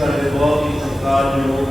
ਸਾਡੇ ਬਹੁਤ ਹੀ ਸਤਿਕਾਰਯੋਗ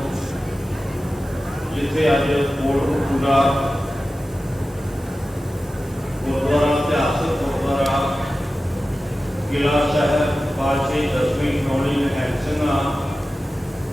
ਜਿੱਥੇ ਅੱਜ ਕੋਟਕਪੂਰਾ ਗੁਰਦੁਆਰਾ ਇਤਿਹਾਸਕ ਗੁਰਦੁਆਰਾ ਕਿਲਾ ਸਾਹਿਬ ਪਾਲਸ਼ੀ ਦਸਵੀਂ ਕੌਣੀ ਨਿਹੰਗ ਸਿੰਘਾਂ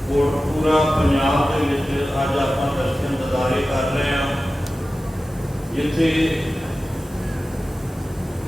ਕੋਟਕਪੂਰਾ ਪੰਜਾਬ ਦੇ ਵਿੱਚ ਅੱਜ ਆਪਾਂ ਦਰਸ਼ਨ ਦਿਦਾਰੇ ਕਰ ਰਹੇ ਹਾਂ। ਜਿੱਥੇ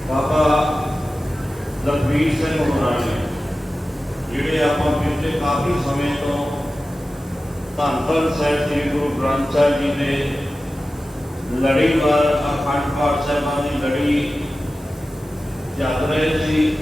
ਬਾਬਾ ਲਖਵੀਰ ਸਿੰਘ ਹੋਰਾਂ ਨੇ, ਜਿਹੜੇ ਆਪਾਂ ਪਿਛਲੇ ਕਾਫੀ ਸਮੇਂ ਤੋਂ ਧੰਨ ਧੰਨ ਸਾਹਿਬ ਸ੍ਰੀ ਗੁਰੂ ਗ੍ਰੰਥ ਸਾਹਿਬ ਜੀ ਦੇ ਲੜੀਵਾਰ ਅਖੰਡ ਪਾਠ ਸਾਹਿਬਾਂ ਦੀ ਲੜੀ ਚੱਲ ਰਹੇ ਸੀ।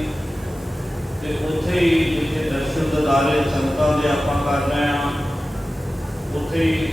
ਤੇ ਉੱਥੇ ਹੀ ਜਿੱਥੇ ਦਰਸ਼ਨ ਦਿਦਾਰੇ ਸੰਗਤਾਂ ਦੇ ਆਪਾਂ ਕਰ ਰਹੇ ਹਾਂ। ਉੱਥੇ ਹੀ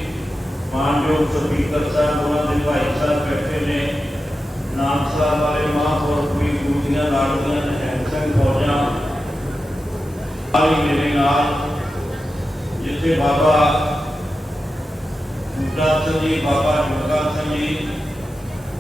ਮਾਨਯੋਗ ਸਪੀਕਰ ਸਾਹਿਬ, ਉਹਨਾਂ ਦੇ ਭਾਈ ਸਾਹਿਬ ਬੈਠੇ ਨੇ। ਨਾਮ ਸਾਹਿਬ ਵਾਲੇ ਮਹਾਂਪੁਰਖ ਵੀ ਗੁਰੂ ਲਾੜੀਆਂ ਨਿਹੰਗ ਸਿੰਘ ਫੌਜਾਂ। ਆਲੀ ਮੇਰੇ ਨਾਲ ਜਿੱਥੇ ਬਾਬਾ ਬੂਟਾ ਸਿੰਘ ਜੀ, ਬਾਬਾ ਜੁਗਾ ਸਿੰਘ ਜੀ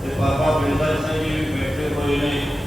ਤੇ ਬਾਬਾ ਬਿੰਦਰ ਸਿੰਘ ਜੀ ਵੀ ਬੈਠੇ ਹੋਏ ਨੇ।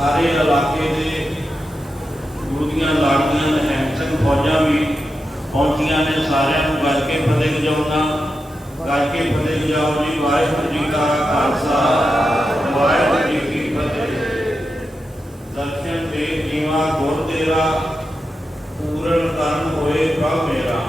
ਸਾਰੇ ਇਲਾਕੇ ਦੇ ਗੁਰੂ ਲਾੜੀਆਂ ਨਿਹੰਗ ਫੌਜਾਂ ਵੀ ਪਹੁੰਚੀਆਂ ਨੇ, ਸਾਰਿਆਂ ਨੂੰ ਗੱਜ ਕੇ ਫਤਿਹ ਵਜਾਉਣਾ ਗੱਜ ਕੇ ਫਤਿਹ ਵਜਾਓ ਜੀ। ਵਾਹਿਗੁਰੂ ਜੀ ਕਾ ਖਾਲਸਾ, ਵਾਹਿਗੁਰੂ ਜੀ ਕੀ ਫਤਿਹ। ਦਰਸ਼ਨ ਦੇ ਜੀਵਾ ਗੁਰ ਤੇਰਾ, ਪੂਰਨ ਕਰਨ ਹੋਏ ਪ੍ਰਭ ਮੇਰਾ।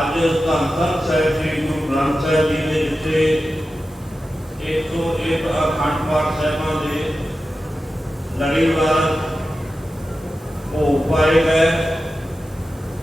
ਅੱਜ ਧੰਨ ਧੰਨ ਸਾਹਿਬ ਸ੍ਰੀ ਗੁਰੂ ਗ੍ਰੰਥ ਸਾਹਿਬ ਜੀ ਦੇ ਜਿੱਥੇ 101 ਅਖੰਡ ਪਾਠ ਸਾਹਿਬਾਂ ਦੇ ਲੜੀਵਾਰ ਭੋਗ ਪਾਏ ਗਏ।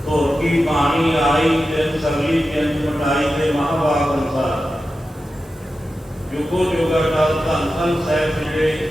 ਧੁਰ ਕੀ ਬਾਣੀ ਆਈ ਜਿਨ ਸਗਲੀ ਜਿੰਦ ਮਟਾਈ ਦੇ ਮਹਾਵਾਗ ਅਨਸਾਰ। ਯੁਗੋ ਯੁਗਾ ਟਲ ਧੰਨ ਧੰਨ ਸਾਹਿਬ ਜਿਹੜੇ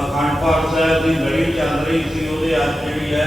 ਅਖੰਡ ਪਾਠ ਸਾਹਿਬ ਦੀ ਲੜੀ ਚੱਲ ਰਹੀ ਸੀ, ਉਹਦੇ ਅੱਜ ਜਿਹੜੀ ਹੈ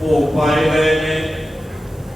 ਭੋਗ ਪਾਏ ਗਏ ਨੇ।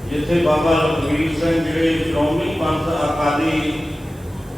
ਜਿੱਥੇ ਬਾਬਾ ਲਖਵੀਰ ਸਿੰਘ ਜਿਹੜੇ ਸ਼੍ਰੋਮਣੀ ਪੰਥ ਅਕਾਲੀ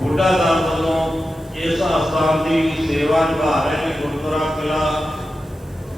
ਬੁੱਢਾ ਦਲ ਵੱਲੋਂ ਇਸ ਆਸਥਾਨ ਦੀ ਸੇਵਾ ਨਿਭਾ ਰਹੇ ਨੇ ਗੁਰਦੁਆਰਾ ਕਿਲਾ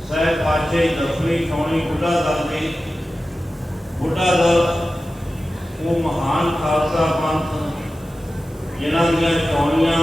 ਸਾਹਿਬ ਪਾਛੇ ਦਸਵੀਂ ਛਾਉਣੀ ਬੁੱਢਾ ਦਲ ਦੀ। ਬੁੱਢਾ ਦਲ, ਉਹ ਮਹਾਨ ਖਾਲਸਾ ਪੰਥ, ਜਿਨ੍ਹਾਂ ਦੀਆਂ ਛਾਉਣੀਆਂ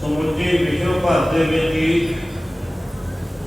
ਸਮੁੱਚੇ ਵਿਸ਼ਵ ਭਰ ਦੇ ਵਿੱਚ ਹੀ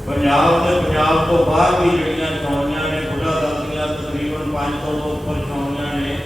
ਪੰਜਾਬ ਤੇ ਪੰਜਾਬ ਤੋਂ ਬਾਹਰ ਵੀ ਜਿਹੜੀਆਂ ਛਾਉਣੀਆਂ ਨੇ, ਬੁੱਢਾ ਦਲ ਦੀਆਂ ਤਕਰੀਬਨ 500 ਤੋਂ ਉੱਪਰ ਛਾਉਣੀਆਂ ਨੇ,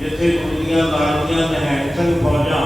ਜਿੱਥੇ ਗੁਰੂ ਦੀਆਂ ਲਾੜੀਆਂ ਨਿਹੰਗ ਸਿੰਘ ਫੌਜਾਂ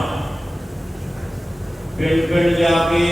ਪਿੰਡ ਪਿੰਡ ਜਾ ਕੇ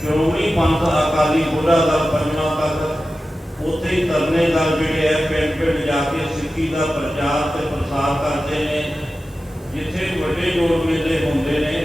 ਸ਼੍ਰੋਮਣੀ ਪੰਥ ਅਕਾਲੀ ਬੁੱਢਾ ਦਲ ਪੰਜਵਾਂ ਤੱਕ ਉੱਥੇ ਹੀ ਤਰਨੇ ਦਲ ਜਿਹੜੇ ਹੈ ਪਿੰਡ ਪਿੰਡ ਜਾ ਕੇ ਸਿੱਖੀ ਦਾ ਪ੍ਰਚਾਰ ਤੇ ਪ੍ਰਸਾਰ ਕਰਦੇ ਨੇ ਜਿੱਥੇ ਵੱਡੇ ਜੋੜ ਮੇਲੇ ਹੁੰਦੇ ਨੇ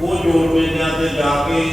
ਉਹ ਜੋੜ ਮੇਲਿਆਂ ਤੇ ਜਾ ਕੇ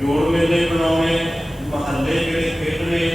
ਜੋੜ ਮੇਲੇ ਬਣਾਉਣੇ ਮਹੱਲੇ ਜਿਹੜੇ ਖੇਡਣੇ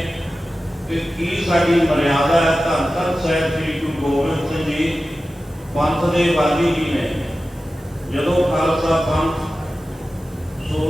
ਤੇ ਕੀ ਸਾਡੀ ਮਰਿਆਦਾ ਹੈ ਧੰਨ ਧੰਨ ਸਾਹਿਬ ਸ੍ਰੀ ਗੁਰੂ ਗੋਬਿੰਦ ਸਿੰਘ ਜੀ ਪੰਥ ਦੇ ਵਾਲੀ ਜੀ ਨੇ ਜਦੋਂ ਖਾਲਸਾ ਪੰਥ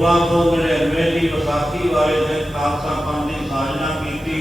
1699 ਦੀ ਵਿਸਾਖੀ ਵਾਲੇ ਦਿਨ ਖਾਲਸਾ ਪੰਥ ਦੀ ਸਾਜਨਾ ਕੀਤੀ।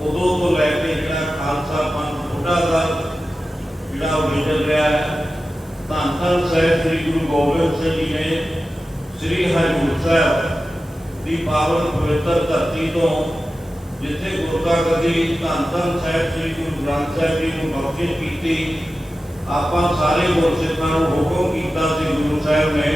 ਉਦੋਂ ਤੋਂ ਲੈ ਕੇ ਜਿਹੜਾ ਖਾਲਸਾ ਪੰਥ ਬੁੱਢਾ ਦਲ ਜਿਹੜਾ ਉਹ ਵਿਚਰ ਰਿਹਾ ਹੈ, ਧੰਨ ਧੰਨ ਸਾਹਿਬ ਸ੍ਰੀ ਗੁਰੂ ਗੋਬਿੰਦ ਸਿੰਘ ਜੀ ਨੇ ਸ੍ਰੀ ਹਰਿਮੰਦਰ ਸਾਹਿਬ ਦੀ ਪਾਵਨ ਪਵਿੱਤਰ ਧਰਤੀ ਤੋਂ ਜਿੱਥੇ ਗੁਰਤਾ ਗਦੀ ਧੰਨ ਧੰਨ ਸਾਹਿਬ ਸ੍ਰੀ ਗੁਰੂ ਗ੍ਰੰਥ ਸਾਹਿਬ ਜੀ ਨੂੰ ਬਖਸ਼ਿਸ਼ ਕੀਤੀ, ਆਪਾਂ ਸਾਰੇ ਗੁਰਸਿੱਖਾਂ ਨੂੰ ਹੁਕਮ ਕੀਤਾ ਸੀ ਗੁਰੂ ਸਾਹਿਬ ਨੇ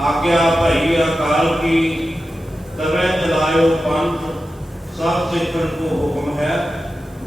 ਆਗਿਆ ਭਈ ਅਕਾਲ ਕੀ, ਤਵੇ ਚਲਾਇਓ ਪੰਥ, ਸਭ ਸਿੱਖਣ ਕੋ ਹੁਕਮ ਹੈ,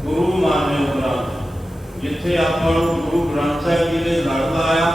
ਗੁਰੂ ਮਾਨਿਓ ਗ੍ਰੰਥ। ਜਿੱਥੇ ਆਪਾਂ ਨੂੰ ਗੁਰੂ ਗ੍ਰੰਥ ਸਾਹਿਬ ਜੀ ਦੇ ਲੜ ਲਾਇਆ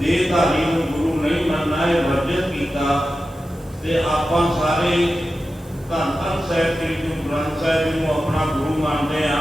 ਦੇਹਧਾਰੀ ਨੂੰ ਗੁਰੂ ਨਹੀਂ ਮੰਨਣਾ, ਇਹ ਵਰਜਿਤ ਕੀਤਾ। ਤੇ ਆਪਾਂ ਸਾਰੇ ਧੰਨ ਧੰਨ ਸਾਹਿਬ ਸ੍ਰੀ ਗੁਰੂ ਗ੍ਰੰਥ ਸਾਹਿਬ ਜੀ ਨੂੰ ਆਪਣਾ ਗੁਰੂ ਮੰਨਦੇ ਆ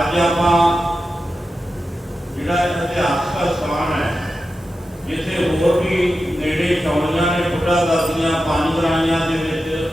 ਅੱਜ ਆਪਾਂ ਜਿਹੜਾ ਇਹ ਇਤਿਹਾਸਕ ਸਥਾਨ ਹੈ, ਜਿੱਥੇ ਹੋਰ ਵੀ ਨੇੜੇ ਚੌਣੀਆਂ ਨੇ ਬੁੱਢਾ ਦਾਦੀਆਂ, ਪੰਜ ਗਰਾਈਆਂ ਦੇ ਵਿੱਚ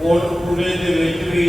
ਕੋਟਕਪੂਰੇ ਦੇ ਵਿੱਚ ਵੀ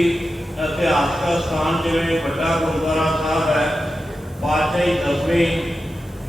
ਇਤਿਹਾਸਕ ਸਥਾਨ ਜਿਵੇਂ ਵੱਡਾ ਗੁਰਦੁਆਰਾ ਸਾਹਿਬ ਹੈ ਪਾਤਸ਼ਾਹੀ ਦਸਵੇਂ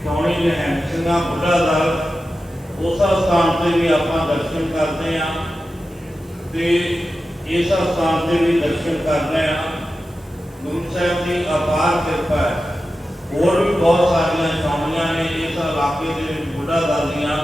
ਚੌਣੀ ਨਿਹੰਗ ਸਿੰਘਾਂ ਬੁੱਢਾ ਦਲ, ਉਸ ਸਥਾਨ ਤੇ ਵੀ ਆਪਾਂ ਦਰਸ਼ਨ ਕਰਦੇ ਆ ਤੇ ਇਸ ਸਥਾਨ ਤੇ ਵੀ ਦਰਸ਼ਨ ਕਰਦੇ ਆ ਗੁਰੂ ਸਾਹਿਬ ਦੀ ਅਪਾਰ ਕਿਰਪਾ ਹੈ। ਹੋਰ ਵੀ ਬਹੁਤ ਸਾਰੀਆਂ ਟੌਣੀਆਂ ਨੇ ਇਸ ਇਲਾਕੇ ਚੌਣੀਆਂ ਬੁੱਢਾ ਦਲ ਦੀਆਂ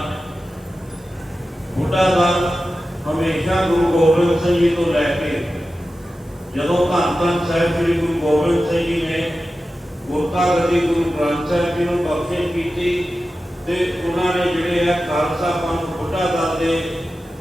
ਬੁੱਢਾ ਦਲ ਹਮੇਸ਼ਾ ਗੁਰੂ ਗੋਬਿੰਦ ਸਿੰਘ ਜੀ ਤੋਂ ਲੈ ਕੇ ਜਦੋਂ ਧੰਨ ਧੰਨ ਸਾਹਿਬ ਸ੍ਰੀ ਗੁਰੂ ਗੋਬਿੰਦ ਸਿੰਘ ਜੀ ਨੇ ਗੁਰਤਾ ਗੱਦੀ ਗੁਰੂ ਗ੍ਰੰਥ ਸਾਹਿਬ ਜੀ ਨੂੰ ਬਖਸ਼ਿਸ਼ ਕੀਤੀ ਤੇ ਉਹਨਾਂ ਨੇ ਜਿਹੜੇ ਆ ਖਾਲਸਾ ਪੰਥ ਬੁੱਢਾ ਦਲ ਦੇ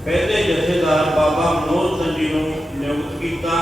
ਪਹਿਲੇ ਜਥੇਦਾਰ ਬਾਬਾ ਮਨੋਜ ਸਿੰਘ ਜੀ ਨੂੰ ਨਿਯੁਕਤ ਕੀਤਾ,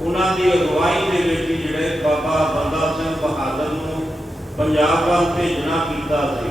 ਉਹਨਾਂ ਦੀ ਅਗਵਾਈ ਦੇ ਵਿੱਚ ਜਿਹੜੇ ਬਾਬਾ ਬੰਦਾ ਸਿੰਘ ਬਹਾਦਰ ਨੂੰ ਪੰਜਾਬ ਵੱਲ ਭੇਜਣਾ ਕੀਤਾ ਸੀ।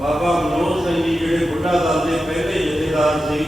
ਬਾਬਾ ਮਨੋਜ ਸਿੰਘ ਜੀ ਜਿਹੜੇ ਬੁੱਢਾ ਦਲ ਦੇ ਪਹਿਲੇ ਜਥੇਦਾਰ ਸੀ,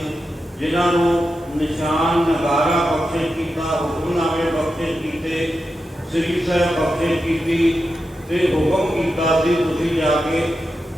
ਜਿਨ੍ਹਾਂ ਨੂੰ ਨਿਸ਼ਾਨ ਨਗਾਰਾ ਬਖਸ਼ਿਸ਼ ਕੀਤਾ, ਹੁਕਮਨਾਮੇ ਬਖਸ਼ਿਸ਼ ਕੀਤੇ, ਸ੍ਰੀ ਸਾਹਿਬ ਬਖਸ਼ਿਸ਼ ਕੀਤੀ ਤੇ ਹੁਕਮ ਕੀਤਾ ਸੀ, ਤੁਸੀਂ ਜਾ ਕੇ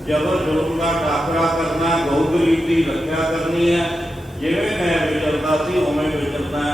ਜਬਰ ਜ਼ੁਲਮ ਦਾ ਟਾਕਰਾ ਕਰਨਾ, ਗਊ ਗਰੀਬ ਦੀ ਰੱਖਿਆ ਕਰਨੀ ਹੈ। ਜਿਵੇਂ ਮੈਂ ਵਿਚਰਦਾ ਸੀ, ਉਵੇਂ ਵਿਚਰਦਾ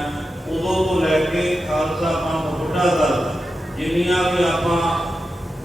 ਉਦੋਂ ਤੋਂ ਲੈ ਕੇ ਖਾਲਸਾ ਪੰਥ ਬੁੱਢਾ ਦਲ, ਜਿੰਨੀਆਂ ਵੀ ਆਪਾਂ,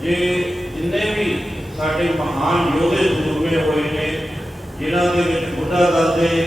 ਜੇ ਜਿੰਨੇ ਵੀ ਸਾਡੇ ਮਹਾਨ ਯੋਧੇ ਸੂਰਮੇ ਹੋਏ ਨੇ, ਜਿਨ੍ਹਾਂ ਦੇ ਵਿੱਚ ਬੁੱਢਾ ਦਲ ਦੇ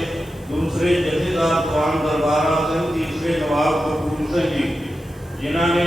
ਦੂਸਰੇ ਜਥੇਦਾਰ ਦੀਵਾਨ ਦਰਬਾਰਾ ਸਿੰਘ ਤੀਸਰੇ ਨਵਾਬ ਕਪੂਰ ਸਿੰਘ ਜੀ, ਜਿਨ੍ਹਾਂ ਨੇ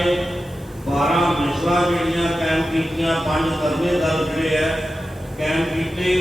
12 ਮਿਸਲਾਂ ਜਿਹੜੀਆਂ ਕਾਇਮ ਕੀਤੀਆਂ, ਪੰਜ ਤਰਨੇ ਦਲ ਜਿਹੜੇ ਆ ਕਾਇਮ ਕੀਤੇ,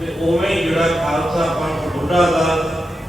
ਤੇ ਉਵੇਂ ਜਿਹੜਾ ਖਾਲਸਾ ਪੰਥ ਬੁੱਢਾ ਦਲ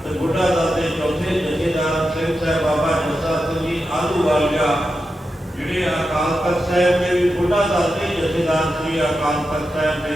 ਤੇ ਬੁੱਢਾ ਦਲ ਦੇ ਚੌਥੇ ਜਥੇਦਾਰ ਸਿੰਘ ਸਾਹਿਬ ਬਾਬਾ ਜੱਸਾ ਸਿੰਘ ਜੀ ਆਲੂਵਾਲੀਆ ਜਿਹੜੇ ਅਕਾਲ ਤਖਤ ਸਾਹਿਬ ਦੇ ਵੀ ਬੁੱਢਾ ਦਲ ਜਥੇਦਾਰ ਸੀ, ਅਕਾਲ ਤਖਤ ਸਾਹਿਬ ਦੇ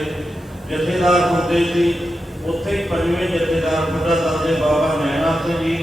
ਜਥੇਦਾਰ ਹੁੰਦੇ ਸੀ, ਉੱਥੇ ਹੀ ਪੰਜਵੇਂ ਜਥੇਦਾਰ ਬੁੱਢਾ ਦਲ ਬਾਬਾ ਨੈਣਾ ਸਿੰਘ ਜੀ,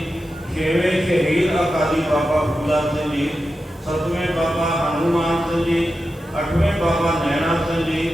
ਛੇਵੇਂ ਸ਼ਹੀਦ ਅਕਾਲੀ ਬਾਬਾ ਫੂਲਾ ਸਿੰਘ ਜੀ, ਸਤਵੇਂ ਬਾਬਾ ਹਨੂਮਾਨ ਸਿੰਘ ਜੀ, ਅੱਠਵੇਂ ਬਾਬਾ ਨੈਣਾ ਸਿੰਘ ਜੀ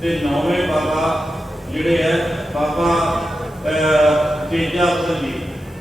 ਤੇ ਨੌਵੇਂ ਬਾਬਾ ਜਿਹੜੇ ਹੈ, ਬਾਬਾ ਤੇਜਾ ਸਿੰਘ ਜੀ,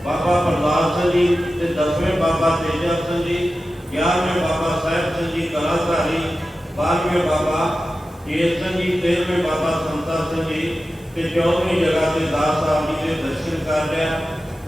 ਬਾਬਾ ਪ੍ਰਲਾਦ ਸਿੰਘ ਜੀ ਤੇ ਦਸਵੇਂ ਬਾਬਾ ਤੇਜਾ ਸਿੰਘ ਜੀ ਗਿਆਰਵੇਂ ਬਾਬਾ ਸਾਹਿਬ ਸਿੰਘ ਜੀ ਕਲਾਧਾਰੀ ਬਾਰ੍ਹਵੇਂ ਬਾਬਾ ਕੇਸ ਸਿੰਘ ਜੀ ਤੇਰਵੇਂ ਬਾਬਾ ਸੰਤਾ ਸਿੰਘ ਜੀ ਤੇ ਚੌਦਵੀਂ ਜਗ੍ਹਾ ਤੇ ਦਾਸ ਸਾਹਿਬ ਜੀ ਦੇ ਦਰਸ਼ਨ ਕਰ ਲਿਆ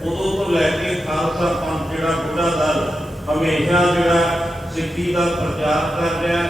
ਉਦੋਂ ਤੋਂ ਲੈ ਕੇ ਖਾਲਸਾ ਪੰਥ ਜਿਹੜਾ ਬੁੱਢਾ ਦਲ ਹਮੇਸ਼ਾ ਜਿਹੜਾ ਸਿੱਖੀ ਦਾ ਪ੍ਰਚਾਰ ਕਰ ਰਿਹਾ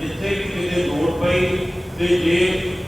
ਜਿੱਥੇ ਵੀ ਕਿਤੇ ਲੋੜ ਪਈ ਤੇ ਜੇ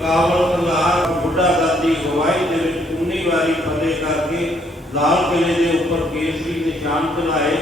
ਕਾਬਲ ਕੰਧਾਰ ਬੁੱਢਾ ਦਲ ਦੀ ਅਗਵਾਈ ਦੇ ਵਿੱਚ 19 ਵਾਰੀ ਫਤਿਹ ਕਰਕੇ ਲਾਲ ਕਿਲੇ ਦੇ ਉੱਪਰ ਕੇਸਰੀ ਨਿਸ਼ਾਨ ਚਲਾਏ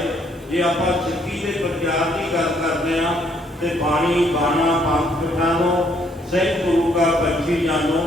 ਜੇ ਆਪਾਂ ਸਿੱਖੀ ਦੇ ਪ੍ਰਚਾਰ ਦੀ ਗੱਲ ਕਰਦੇ ਆ ਤੇ ਬਾਣੀ, ਬਾਣਾ, ਪੰਥ ਪਠਾਨੋ ਸਹਿ ਗੁਰੂ ਕਾ ਪੰਛੀ ਜਾਨੋ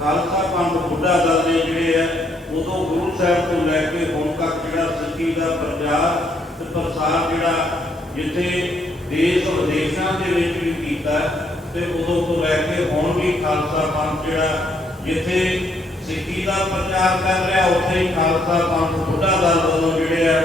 ਖਾਲਸਾ ਪੰਥ ਬੁੱਢਾ ਦਲ ਦੇ ਜਿਹੜੇ ਆ, ਉਦੋਂ ਗੁਰੂ ਸਾਹਿਬ ਤੋਂ ਲੈ ਕੇ ਹੁਣ ਤੱਕ ਜਿਹੜਾ ਸਿੱਖੀ ਦਾ ਪ੍ਰਚਾਰ ਤੇ ਪ੍ਰਸਾਰ ਜਿਹੜਾ ਜਿੱਥੇ ਦੇਸ਼ ਵਿਦੇਸ਼ਾਂ ਦੇ ਵਿੱਚ ਵੀ ਕੀਤਾ ਤੇ ਉਦੋਂ ਤੋਂ ਲੈ ਕੇ ਹੁਣ ਵੀ ਖਾਲਸਾ ਪੰਥ ਜਿਹੜਾ ਜਿੱਥੇ ਸਿੱਖੀ ਦਾ ਪ੍ਰਚਾਰ ਕਰ ਰਿਹਾ, ਉੱਥੇ ਹੀ ਖਾਲਸਾ ਪੰਥ ਬੁੱਢਾ ਦਲ ਵੱਲੋਂ ਜਿਹੜੇ ਆ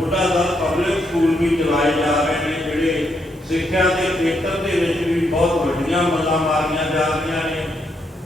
ਬੁੱਢਾ ਦਲ ਪਬਲਿਕ ਸਕੂਲ ਵੀ ਚਲਾਏ ਜਾ ਰਹੇ ਨੇ, ਜਿਹੜੇ ਸਿੱਖਿਆ ਦੇ ਖੇਤਰ ਦੇ ਵਿੱਚ ਵੀ ਬਹੁਤ ਵੱਡੀਆਂ ਮੱਲਾਂ ਮਾਰੀਆਂ ਜਾ ਰਹੀਆਂ ਨੇ।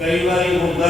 ਕਈ ਵਾਰੀ ਹੁੰਦਾ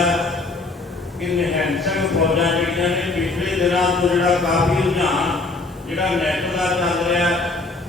ਕਿ ਨਿਹੰਗ ਫੌਜਾਂ ਜਿਹੜੀਆਂ ਨੇ, ਪਿਛਲੇ ਦਿਨਾਂ ਤੋਂ ਜਿਹੜਾ ਕਾਫੀ ਰੁਝਾਨ, ਜਿਹੜਾ ਨੈਟ ਦਾ ਚੱਲ ਰਿਹਾ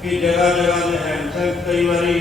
ਕਿ ਜਗ੍ਹਾ ਜਗ੍ਹਾ ਨਿਹੰਗ ਕਈ ਵਾਰੀ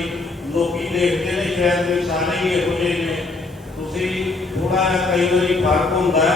ਲੋਕੀ ਦੇਖਦੇ ਨੇ, ਸ਼ਾਇਦ ਵੀ ਸਾਰੇ ਹੀ ਇਹੋ ਜਿਹੇ ਨੇ। ਤੁਸੀਂ ਥੋੜਾ ਜਿਹਾ ਕਈ ਵਾਰੀ ਫ਼ਰਕ ਹੁੰਦਾ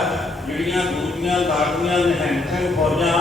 ਜਿਹੜੀਆਂ ਦੂਜੀਆਂ ਲਾਟੀਆਂ ਨਿਹੰਗ ਫੌਜਾਂ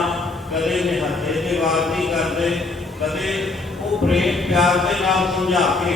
ਕਦੇ ਨਿਹੱਥੇ ਦੇ ਵਾਰ ਨਹੀਂ ਕਰਦੇ, ਕਦੇ ਉਹ ਪ੍ਰੇਮ ਪਿਆਰ ਦੇ ਨਾਲ ਸਮਝਾ ਕੇ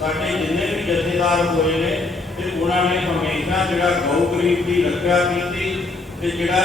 ਸਾਡੇ ਜਿੰਨੇ ਵੀ ਜਥੇਦਾਰ ਹੋਏ ਨੇ ਤੇ ਉਹਨਾਂ ਨੇ ਹਮੇਸ਼ਾ ਜਿਹੜਾ ਗਊ ਗਰੀਬ ਦੀ ਰੱਖਿਆ ਕੀਤੀ ਤੇ ਜਿਹੜਾ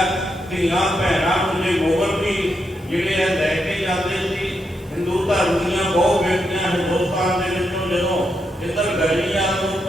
ਧੀਆਂ ਭੈਣਾਂ ਨੂੰ ਜੇ ਮੁਗਲ ਵੀ ਜਿਹੜੇ ਆ ਲੈ ਕੇ ਜਾਂਦੇ ਸੀ, ਹਿੰਦੂ ਧਰਮ ਦੀਆਂ ਬਹੁਤ ਬੇਟੀਆਂ ਹਿੰਦੁਸਤਾਨ ਦੇ ਵਿੱਚੋਂ ਜਦੋਂ ਇੱਧਰ ਗਲੀਆਂ ਨੂੰ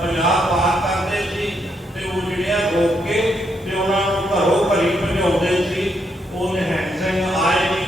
ਪੰਜਾਬ ਪਾਰ ਕਰਦੇ ਸੀ ਤੇ ਉਹ ਜਿਹੜੇ ਆ ਰੋਕ ਕੇ ਤੇ ਉਹਨਾਂ ਨੂੰ ਘਰੋਂ ਘਰੀ ਭਜਾਉਂਦੇ ਸੀ ਉਹ ਨਿਹੰਗ ਸਿੰਘ ਆਏ ਨਹੀਂ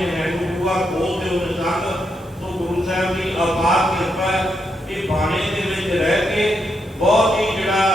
ਨਿਹੰਗ ਬੂਆ ਖੋਲ ਤੇ ਉਹਨੇ ਸੰਗ ਸੋ ਗੁਰੂ ਸਾਹਿਬ ਦੀ ਅਪਾਰ ਕਿਰਪਾ ਹੈ ਇਹ ਬਾਣੇ ਦੇ ਵਿੱਚ ਰਹਿ ਕੇ ਬਹੁਤ ਹੀ ਜਿਹੜਾ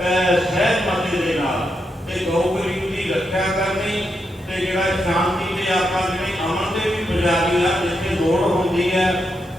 ਅਹ, ਸਹਿਜਮਤੀ ਦੇ ਨਾਲ ਤੇ ਗਊ ਗਰੀਬ ਦੀ ਰੱਖਿਆ ਕਰਨੀ ਤੇ ਜਿਹੜਾ ਸ਼ਾਂਤੀ ਦੇ ਆਪਾਂ ਜਿਹੜੇ ਅਮਨ ਦੇ ਵੀ ਪੁਜਾਰੀ ਆ ਜਿੱਥੇ ਲੋੜ ਹੁੰਦੀ ਹੈ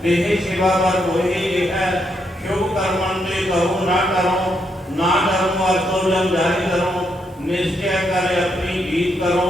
ਦੇਹੀ ਸੇਵਾ ਵਰ ਹੋਏ ਇਹ ਹੈ ਸ਼ੁਭ ਕਰਮਨ ਦੇ ਕਰੋ ਨਾ ਕਰੋ ਨਾ ਕਰੋ ਅਰਥੋ ਜਮ ਜਾਰੀ ਕਰੋ ਨਿਸ਼ਚੈ ਕਰੇ ਆਪਣੀ ਗੀਤ ਕਰੋ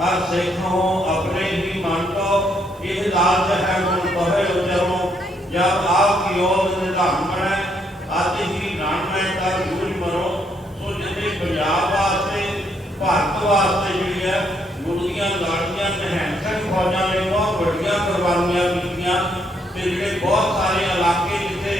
ਹਰ ਸਿੱਖ ਹੋ ਆਪਣੇ ਹੀ ਮਨ ਕੋ ਇਹ ਲਾਜ ਹੈ ਗੁਣ ਕਹੇ ਉਚਰੋ ਜਬ ਆਪ ਕੀ ਓਟ ਨਿਧਾਨ ਬਣੇ ਅੱਜ ਹੀ ਨਾਮ ਮੈਂ ਤਾਂ ਜੂਝ ਮਰੋ ਸੋ ਜਿੱਥੇ ਪੰਜਾਬ ਵਾਸਤੇ ਭਾਰਤ ਵਾਸਤੇ ਜਿਹੜੀ ਹੈ ਗੁਰਦੀਆਂ ਲਾੜੀਆਂ ਨਿਹੰਗ ਸਿੰਘ ਫੌਜਾਂ ਨੇ ਬਹੁਤ ਵੱਡੀਆਂ ਕੁਰਬਾਨੀਆਂ ਕੀਤੀਆਂ ਤੇ ਜਿਹੜੇ ਬਹੁਤ ਸਾਰੇ ਇਲਾਕੇ ਜਿੱਥੇ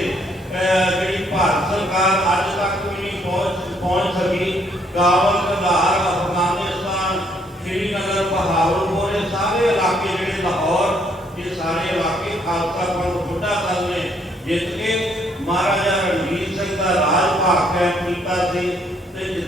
ਅਹ, ਜਿਹੜੀ ਭਾਰਤ ਸਰਕਾਰ ਅੱਜ ਤੱਕ ਵੀ ਨਹੀਂ ਪਹੁੰਚ ਪਹੁੰਚ ਸਕੀ ਕਾਬਲ ਕੰਧਾਰ ਅਫਗਾਨਿਸਤਾਨ ਲਾਹੌਰ ਇਹ ਸਾਰੇ ਇਲਾਕੇ ਖਾਲਸਾ ਪੰਥ ਬੁੱਢਾ ਦਲ ਨੇ ਜਿੱਤ ਕੇ ਮਹਾਰਾਜਾ ਰਣਜੀਤ ਸਿੰਘ ਦਾ ਰਾਜ ਭਾਗ ਕਾਇਮ ਕੀਤਾ ਸੀ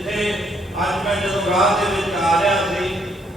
ਨੇ ਅੱਜ ਮੈਂ ਜਦੋਂ ਰਾਹ ਦੇ ਵਿੱਚ ਆ ਰਿਹਾ ਸੀ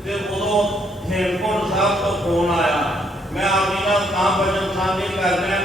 ਤੇ ਉਦੋਂ ਹੇਮਕੁੰਟ ਸਾਹਿਬ ਤੋਂ ਫੋਨ ਆਇਆ ਮੈਂ ਆਪਣੀ ਨਾਲ ਤਾਂ ਵਜਨ ਸਾਂਝੇ ਕਰ ਰਿਹਾ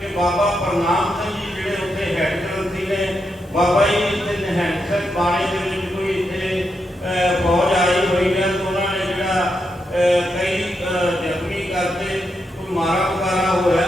ਕਿ ਬਾਬਾ ਪ੍ਰਨਾਮ ਸਿੰਘ ਜੀ ਜਿਹੜੇ ਉੱਥੇ ਹੈਡ ਗ੍ਰੰਥੀ ਨੇ ਬਾਬਾ ਜੀ ਇੱਥੇ ਨਿਹੰਗ ਸਿੰਘ ਬਾਣੇ ਦੇ ਵਿੱਚ ਕੋਈ ਇੱਥੇ ਅਹ, ਫੌਜ ਆਈ ਹੋਈ ਹੈ ਤੇ ਉਹਨਾਂ ਨੇ ਜਿਹੜਾ ਅਹ, ਕਈ ਅਹ, ਜ਼ਖਮੀ ਕਰਕੇ ਕੋਈ ਮਾਰਾ ਵਗਾਰਾ ਹੋਇਆ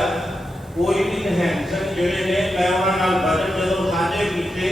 ਕੋਈ ਵੀ ਨਿਹੰਗ ਸਿੰਘ ਜਿਹੜੇ ਨੇ ਮੈਂ ਉਹਨਾਂ ਨਾਲ ਵਜਨ ਜਦੋਂ ਸਾਂਝੇ ਕੀਤੇ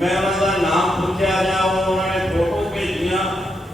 ਮੈਂ ਉਹਨਾਂ ਦਾ ਨਾਮ ਪੁੱਛਿਆ ਜਾਂ ਉਹਨਾਂ ਨੇ ਫੋਟੋ ਭੇਜੀਆਂ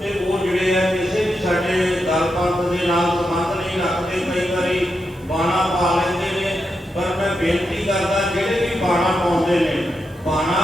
ਤੇ ਉਹ ਜਿਹੜੇ ਆ ਕਿਸੇ ਵੀ ਸਾਡੇ ਦਲ ਪੰਥ ਦੇ ਨਾਲ ਸੰਬੰਧ ਨਹੀਂ ਰੱਖਦੇ, ਕਈ ਵਾਰੀ ਬਾਣਾ ਪਾ ਲੈਂਦੇ ਨੇ। ਪਰ ਮੈਂ ਬੇਨਤੀ ਕਰਦਾ, ਜਿਹੜੇ ਵੀ ਬਾਣਾ ਪਾਉਂਦੇ ਨੇ, ਬਾਣਾ,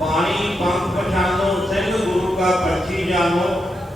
ਬਾਣੀ, ਪੰਥ ਪਛਾਣੋ ਸਿੰਘ, ਗੁਰੂ ਕਾ ਪੰਛੀ ਜਾਣੋ,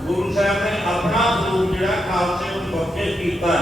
ਗੁਰੂ ਸਾਹਿਬ ਨੇ ਆਪਣਾ ਸਰੂਪ ਜਿਹੜਾ ਖਾਲਸੇ ਨੂੰ ਬਖਸ਼ਿਸ਼ ਕੀਤਾ।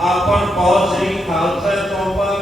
ਆਪਨ ਪੌ ਸ੍ਰੀ ਖਾਲਸਾ ਤੋਬਾ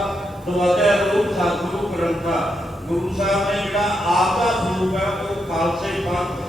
ਤਵਤੇ ਰੂਪ ਸਤਿਗੁਰੂ ਗ੍ਰੰਥਾ ਗੁਰੂ ਸਾਹਿਬ ਨੇ ਜਿਹੜਾ ਆਪ ਦਾ ਸਰੂਪ ਹੈ ਉਹ ਖਾਲਸੇ ਪੰਥ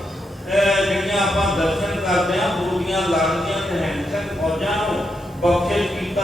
ਜਿਹੜੀਆਂ ਆਪਾਂ ਦਰਸ਼ਨ ਕਰਦੇ ਹਾਂ ਗੁਰੂ ਲੜਦੀਆਂ ਨਿਹੰਗ ਸਿੰਘ ਫੌਜਾਂ ਨੂੰ ਬਖਸ਼ਿਸ਼ ਕੀਤਾ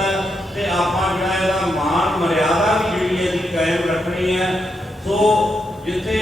ਤੇ ਆਪਾਂ ਜਿਹੜਾ ਇਹਦਾ ਮਾਣ ਮਰਿਆਦਾ ਵੀ ਜਿਹੜੀ ਇਹਦੀ ਕਾਇਮ ਰੱਖਣੀ ਹੈ। ਸੋ ਜਿੱਥੇ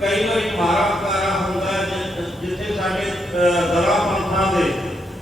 ਕਈ ਵਾਰੀ ਮਾਰਾ ਕਾਰਾ ਹੁੰਦਾ ਜਿੱਥੇ ਸਾਡੇ ਅਹ, ਪੰਥਾਂ ਦੇ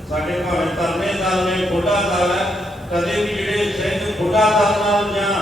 ਸਾਡੇ ਭਾਵੇਂ ਤਰਨੇ ਦਲ ਨੇ ਖੋਡਾ ਦਲ ਹੈ ਕਦੇ ਵੀ ਜਿਹੜੇ ਸਿੰਘ ਖੋਡਾ ਦਲ ਨਾਲ ਜਾਂ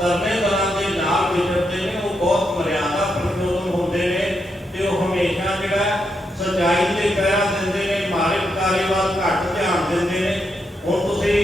ਤਰਨੇ ਸਚਾਈ ਦੇ ਪਹਿਰਾ ਦਿੰਦੇ ਨੇ ਮਾਰੇ ਪਕਾਰੇ ਵੱਲ ਘੱਟ ਧਿਆਨ ਦਿੰਦੇ ਨੇ। ਹੁਣ ਤੁਸੀਂ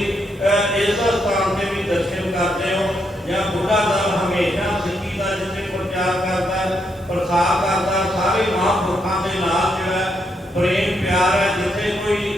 ਇਸ ਸਥਾਨ ਤੇ ਵੀ ਦਰਸ਼ਨ ਕਰਦੇ ਹੋ, ਜਾਂ ਬੁੱਢਾ ਦਲ ਹਮੇਸ਼ਾ ਸਿੱਖੀ ਦਾ ਜਿੱਥੇ ਪ੍ਰਚਾਰ ਕਰਦਾ, ਪ੍ਰਸਾਰ ਕਰਦਾ, ਸਾਰੇ ਮਹਾਂਪੁਰਖਾਂ ਦੇ ਨਾਲ ਜਿਹੜਾ ਪ੍ਰੇਮ ਪਿਆਰ ਹੈ, ਜਿੱਥੇ ਕੋਈ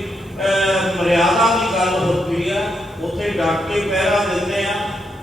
ਮਰਿਆਦਾ ਦੀ ਗੱਲ ਹੁੰਦੀ ਹੈ ਉੱਥੇ ਡਟ ਕੇ ਪਹਿਰਾ ਦਿੰਦੇ ਆ।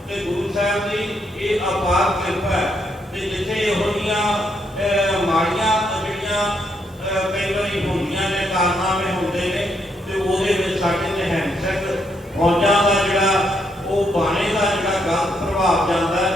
ਤੇ ਗੁਰੂ ਸਾਹਿਬ ਦੀ ਇਹ ਅਪਾਰ ਕਿਰਪਾ ਹੈ ਤੇ ਜਿੱਥੇ ਇਹੋ ਜਿਹੀਆਂ ਮਾੜੀਆਂ ਜਿਹੜੀਆਂ ਅਹ, ਕਈ ਵਾਰੀ ਹੁੰਦੀਆਂ ਨੇ ਕਾਰਨਾਮੇ ਹੁੰਦੇ ਨੇ ਤੇ ਉਹਦੇ ਵਿੱਚ ਸਾਡੇ ਨਿਹੰਗ ਸਿੰਘ ਫੌਜਾਂ ਦਾ ਜਿਹੜਾ, ਉਹ ਬਾਣੇ ਦਾ ਜਿਹੜਾ ਗਲਤ ਪ੍ਰਭਾਵ ਜਾਂਦਾ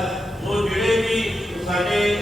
ਸੋ ਜਿਹੜੇ ਵੀ ਸਾਡੇ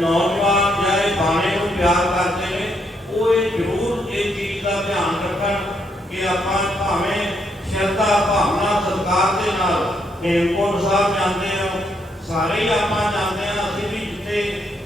ਨੌਜਵਾਨ ਜਾਂ ਇਹ ਬਾਣੇ ਨੂੰ ਪਿਆਰ ਕਰਦੇ ਨੇ, ਉਹ ਇਹ ਜ਼ਰੂਰ ਇਹ ਚੀਜ਼ ਦਾ ਧਿਆਨ ਰੱਖਣ ਕਿ ਆਪਾਂ ਭਾਵੇਂ ਸ਼ਰਧਾ, ਭਾਵਨਾ, ਸਤਿਕਾਰ ਦੇ ਨਾਲ ਹੇਮਕੁੰਟ ਸਾਹਿਬ ਜਾਂਦੇ ਹਾਂ, ਸਾਰੇ ਹੀ ਆਪਾਂ ਜਾਂਦੇ ਹਾਂ, ਅਸੀਂ ਵੀ ਜਿੱਥੇ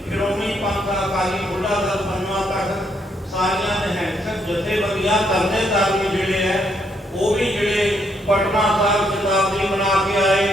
ਸ਼੍ਰੋਮਣੀ ਪੰਥ ਅਕਾਲੀ ਬੁੱਢਾ ਦਲ ਸਾਰੀਆਂ ਨਿਹੰਗ ਜਥੇਬੰਦੀਆਂ ਕਰਨੇ ਦਾਰੀ ਜਿਹੜੇ ਹੈ, ਉਹ ਵੀ ਜਿਹੜੇ ਪਟਨਾ ਸਾਹਿਬ ਸ਼ਤਾਬਦੀ ਮਨਾ ਕੇ ਆਏ,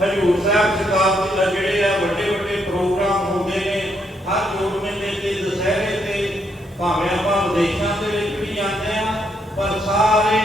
ਹਜੂਰ ਸਾਹਿਬ ਸ਼ਤਾਬਦੀ ਦਾ ਜਿਹੜੇ ਆ ਵੱਡੇ ਵੱਡੇ ਪ੍ਰੋਗਰਾਮ ਹੁੰਦੇ ਨੇ, ਹਰ ਜੋੜ ਮੇਲੇ ਤੇ, ਦੁਸਹਿਰੇ ਤੇ, ਭਾਵੇਂ ਆਪਾਂ ਵਿਦੇਸ਼ਾਂ ਦੇ ਵਿੱਚ ਵੀ ਜਾਂਦੇ ਆ ਪਰ ਸਾਰੇ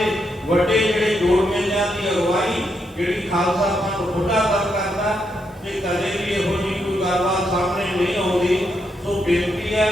ਵੱਡੇ ਜਿਹੜੇ ਜੋੜ ਮੇਲਿਆਂ ਦੀ ਅਗਵਾਈ ਜਿਹੜੀ ਖਾਲਸਾ ਪੰਥ ਬੁੱਢਾ ਦਲ ਕਰਦਾ ਤੇ ਕਦੇ ਵੀ ਇਹੋ ਜਿਹੀ ਕੋਈ ਗੱਲਬਾਤ ਸਾਹਮਣੇ ਨਹੀਂ ਆਉਂਦੀ ਸੋ ਬੇਨਤੀ ਹੈ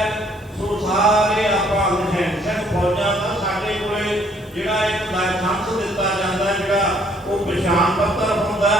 ਸੋ ਸਾਰੇ ਆਪਾਂ ਨਿਹੰਗ ਸਿੰਘ ਫੌਜਾਂ ਦਾ ਸਾਡੇ ਕੋਲੇ ਜਿਹੜਾ ਇੱਕ ਲਾਇਸੈਂਸ ਦਿੱਤਾ ਜਾਂਦਾ ਜਿਹੜਾ ਉਹ ਪਛਾਣ ਪੱਤਰ ਹੁੰਦਾ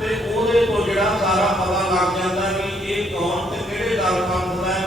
ਤੇ ਉਹਦੇ ਤੋਂ ਜਿਹੜਾ ਸਾਰਾ ਪਤਾ ਲੱਗ ਜਾਂਦਾ ਵੀ ਇਹ ਕੌਣ ਤੇ ਕਿਹੜੇ ਦਲ ਦਾ ਹੈ।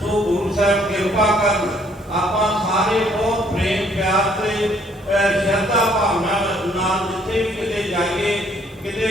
ਸੋ ਗੁਰੂ ਸਾਹਿਬ ਕਿਰਪਾ ਕਰਨ ਆਪਾਂ ਸਾਰੇ ਬਹੁਤ ਪ੍ਰੇਮ ਪਿਆਰ ਤੇ ਸ਼ਰਧਾ ਭਾਵਨਾ ਨਾਲ ਜਿੱਥੇ ਵੀ ਕਿਤੇ ਜਾਈਏ ਕਿਤੇ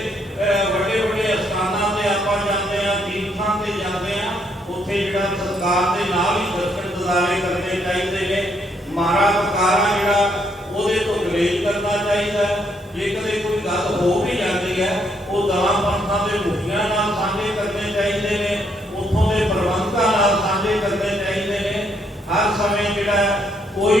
ਅਹ, ਵੱਡੇ ਵੱਡੇ ਅਸਥਾਨਾਂ ਤੇ ਆਪਾਂ ਜਾਂਦੇ ਆ ਤੀਰਥਾਂ ਤੇ ਜਾਂਦੇ ਆ ਉੱਥੇ ਜਿਹੜਾ ਸਰਕਾਰ ਦੇ ਨਾਲ ਹੀ ਦਰਸ਼ਨ ਦਿਦਾਰੇ ਕਰਨੇ ਚਾਹੀਦੇ ਨੇ ਮਾਰਾ ਵਕਾਰਾ ਜਿਹੜਾ ਉਹਦੇ ਤੋਂ ਗਰੇਜ ਕਰਨਾ ਚਾਹੀਦਾ ਹੈ। ਜੇ ਕਦੇ ਕੋਈ ਗੱਲ ਹੋ ਵੀ ਜਾਂਦੀ ਹੈ ਉਹ ਦਲਾਂ ਪੰਥਾਂ ਦੇ ਮੁਖੀਆਂ ਨਾਲ ਸਾਂਝੇ ਕਰਨੇ ਚਾਹੀਦੇ ਨੇ ਉੱਥੋਂ ਦੇ ਪ੍ਰਬੰਧਕਾਂ ਨਾਲ ਸਾਂਝੇ ਕਰਨੇ ਚਾਹੀਦੇ ਨੇ ਹਰ ਸਮੇਂ ਜਿਹੜਾ ਹੈ, ਕੋਈ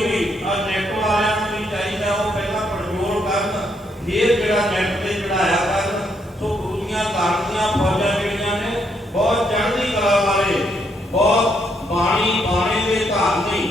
ਵੀ ਆ ਨੈਟ ਵਾਲਿਆਂ ਨੂੰ ਵੀ ਚਾਹੀਦਾ ਉਹ ਪਹਿਲਾਂ ਪੜਜੋਲ ਕਰਨ ਫਿਰ ਜਿਹੜਾ ਨੈਟ ਤੇ ਚੜਾਇਆ ਕਰਨ ਸੋ ਗੁਰੂ ਦੀਆਂ ਕਾਰਦੀਆਂ ਫੌਜਾਂ ਜਿਹੜੀਆਂ ਨੇ ਬਹੁਤ ਚੜ੍ਹਦੀ ਕਲਾ ਵਾਲੇ ਬਹੁਤ ਬਾਣੀ ਬਾਣੇ ਦੇ ਧਾਰਨੀ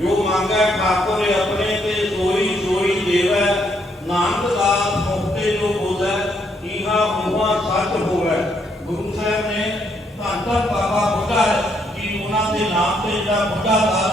ਜੋ ਮੰਗੈ ਠਾਕੁਰ ਆਪਣੇ ਤੇ ਸੋਈ ਸੋਈ ਦੇਵੈ, ਨਾਨਕ ਦਾਸ ਮੁਕਤੇ ਜੋ ਬੋਲੈ ਇਹਾ ਮੂਹਾ ਸੱਚ ਹੋਵੈ। ਗੁਰੂ ਸਾਹਿਬ ਨੇ ਧੰਨ ਧੰਨ ਬਾਬਾ ਬੁੱਢਾ ਜੀ ਉਹਨਾਂ ਦੇ ਨਾਮ ਤੇ ਜਿਹੜਾ ਬੁੱਢਾ ਦਾ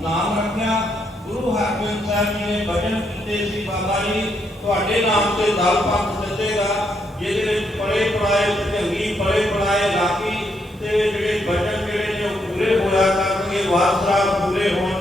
ਨਾਮ ਰੱਖਿਆ। ਗੁਰੂ ਹਰਗੋਬਿੰਦ ਸਾਹਿਬ ਜੀ ਨੇ ਵਚਨ ਕੀਤੇ ਸੀ, ਬਾਬਾ ਜੀ, ਤੁਹਾਡੇ ਨਾਮ ਤੇ ਦਲ ਪੰਥ ਦਿੱਤੇਗਾ ਜਿਹਦੇ ਵਿੱਚ ਪੜੇ ਪੜਾਏ ਚੰਗੀ ਪੜੇ ਪੜਾਏ ਲਾਕੀ ਤੇ ਜਿਹੜੇ ਵਚਨ ਜਿਹੜੇ ਨੇ ਉਹ ਪੂਰੇ ਹੋਇਆ ਕਰਨਗੇ ਵਾਰਸਰਾ ਪੂਰੇ ਹੋਣਗੇ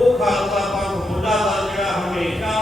ਉਹ ਖਾਲਸਾ ਪੰਥ ਬੁੱਢਾ ਦਲ ਜਿਹੜਾ ਹਮੇਸ਼ਾ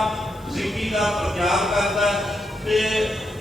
ਸਿੱਖੀ ਦਾ ਪ੍ਰਚਾਰ ਕਰਦਾ ਤੇ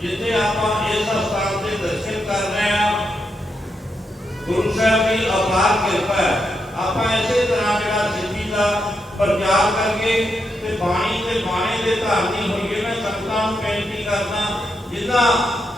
ਜਿੱਥੇ ਆਪਾਂ ਇਸ ਸਥਾਨ ਤੇ ਦਰਸ਼ਨ ਕਰ ਰਹੇ ਹਾਂ, ਗੁਰੂ ਸਾਹਿਬ ਦੀ ਅਪਾਰ ਕਿਰਪਾ ਆਪਾਂ ਇਸੇ ਤਰ੍ਹਾਂ ਜਿਹੜਾ ਸਿੱਖੀ ਦਾ ਪ੍ਰਚਾਰ ਕਰਕੇ ਤੇ ਬਾਣੀ ਤੇ ਬਾਣੇ ਦੇ ਧਾਰਨੀ ਹੋਈਏ, ਮੈਂ ਸੰਗਤਾਂ ਨੂੰ ਬੇਨਤੀ ਕਰਦਾ, ਜਿੱਦਾਂ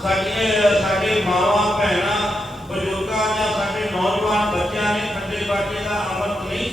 ਸਾਡੀਆਂ, ਸਾਡੇ ਮਾਵਾਂ, ਭੈਣਾਂ, ਬਜ਼ੁਰਗ ਜਾਂ ਸਾਡੇ ਨੌਜਵਾਨ ਬੱਚਿਆਂ ਨੇ ਖੰਡੇ ਬਾਟੇ ਦਾ ਅਮਲ ਨਹੀਂ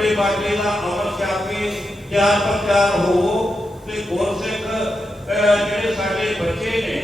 ਬੁੱਢੇ ਬਾਟੇ ਦਾ ਅਮਰ ਛਕ ਕੇ ਤਿਆਰ ਪ੍ਰਚਾਰ ਹੋ ਤੇ ਗੁਰਸਿੱਖ ਅਹ, ਜਿਹੜੇ ਸਾਡੇ ਬੱਚੇ ਨੇ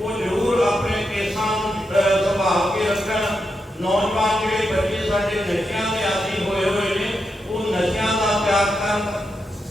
ਉਹ ਜ਼ਰੂਰ ਆਪਣੇ ਕੇਸਾਂ ਨੂੰ ਅਹ, ਸੰਭਾਲ ਕੇ ਰੱਖਣ ਨੌਜਵਾਨ ਜਿਹੜੇ ਬੱਚੇ ਸਾਡੇ ਨਸ਼ਿਆਂ ਦੇ ਆਦੀ ਹੋਏ ਹੋਏ ਨੇ ਉਹ ਨਸ਼ਿਆਂ ਦਾ ਤਿਆਗ ਕਰਨ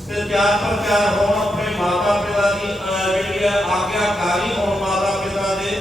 ਤੇ ਤਿਆਰ ਪ੍ਰਚਾਰ ਹੋਣ ਆਪਣੇ ਮਾਤਾ ਪਿਤਾ ਦੀ ਅਹ, ਜਿਹੜੀ ਹੈ ਆਗਿਆਕਾਰੀ ਹੋਣ ਮਾਤਾ ਪਿਤਾ ਦੇ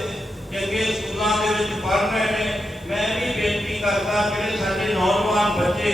ਚੰਗੇ ਸਕੂਲਾਂ ਦੇ ਵਿੱਚ ਪੜ੍ਹ ਰਹੇ ਨੇ ਮੈਂ ਵੀ ਬੇਨਤੀ ਕਰਦਾ ਜਿਹੜੇ ਸਾਡੇ ਨੌਜਵਾਨ ਬੱਚੇ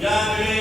ਜਾਂ ਜਿਹੜੇ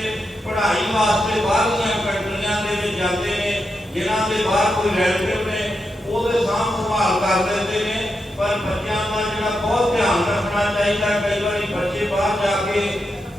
ਪੜ੍ਹਾਈ ਵਾਸਤੇ ਬਾਹਰਲੀਆਂ ਕੰਟਰੀਆਂ ਦੇ ਵਿੱਚ ਜਾਂਦੇ ਨੇ, ਜਿਨ੍ਹਾਂ ਦੇ ਬਾਹਰ ਕੋਈ ਰਿਲੇਟਿਵ ਨੇ, ਉਹਦੇ ਸਾਂਭ ਸੰਭਾਲ ਕਰ ਦਿੰਦੇ ਨੇ। ਪਰ ਬੱਚਿਆਂ ਦਾ ਜਿਹੜਾ ਬਹੁਤ ਧਿਆਨ ਰੱਖਣਾ ਚਾਹੀਦਾ, ਕਈ ਵਾਰੀ ਬੱਚੇ ਬਾਹਰ ਜਾ ਕੇ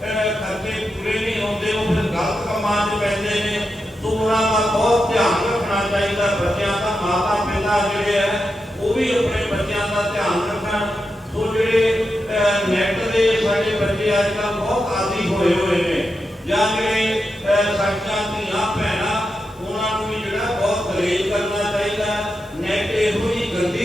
ਖਰਚੇ ਪੂਰੇ ਨਹੀਂ ਹੁੰਦੇ, ਉਹ ਫਿਰ ਗਲਤ ਕੰਮਾਂ 'ਚ ਪੈਂਦੇ ਨੇ। ਸੋ ਦਾ ਬਹੁਤ ਧਿਆਨ ਰੱਖਣਾ ਚਾਹੀਦਾ, ਬੱਚਿਆਂ ਦਾ ਮਾਤਾ ਪਿਤਾ ਜਿਹੜੇ ਹੈ ਉਹ ਵੀ ਆਪਣੇ ਬੱਚਿਆਂ ਦਾ ਧਿਆਨ ਰੱਖਣ। ਸੋ ਜਿਹੜੇ ਨੈਟ ਦੇ ਸਾਡੇ ਬੱਚੇ ਅੱਜ ਕੱਲ੍ਹ ਬਹੁਤ ਆਦੀ ਹੋਏ ਹੋਏ ਨੇ। ਜਾਂ ਜਿਹੜੇ ਅਹ, ਸਾਡੀਆਂ ਧੀਆਂ ਭੈਣਾਂ ਉਹਨਾਂ ਨੂੰ ਵੀ ਜਿਹੜਾ ਬਹੁਤ ਗਰੇਜ ਕਰਨਾ ਚਾਹੀਦਾ। ਨੈਟ ਇਹੋ ਹੀ ਗੰਦੀ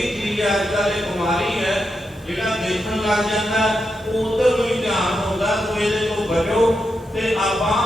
ਚੀਜ਼ ਹੈ ਅੱਜ ਕੱਲ੍ਹ ਇਹ ਬਿਮਾਰੀ ਹੈ ਜਿਹੜਾ ਦੇਖਣ ਲੱਗ ਜਾਂਦਾ ਉਹ ਉਧਰ ਨੂੰ ਹੀ ਧਿਆਨ ਹੁੰਦਾ ਸੋ ਇਹਦੇ ਤੋਂ ਬਚੋ। ਤੇ ਆਪਾਂ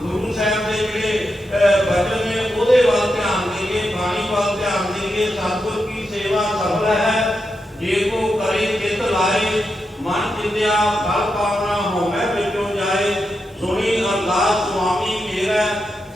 ਗੁਰੂ ਸਾਹਿਬ ਦੇ ਜਿਹੜੇ ਅਹ, ਬਚਨ ਨੇ ਉਹਦੇ ਵੱਲ ਧਿਆਨ ਦੇਈਏ ਬਾਣੀ ਵੱਲ ਧਿਆਨ ਦੇਈਏ। ਸਤਿਗੁਰ ਕੀ ਸੇਵਾ ਸਫਲ ਹੈ। ਜੇ ਕੋ ਕਰੇ ਚਿਤ ਲਾਏ ਮਨ ਚਿੰਦਿਆ ਫਲ ਪਾਵਨਾ ਹੋਵੇ ਵਿੱਚੋਂ ਜਾਏ ਸੁਣੀ ਅਰਦਾਸ ਸੁਆਮੀ ਮੇਰਾ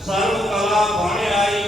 ਸਰਵ ਕਲਾ ਬਣ ਆਈ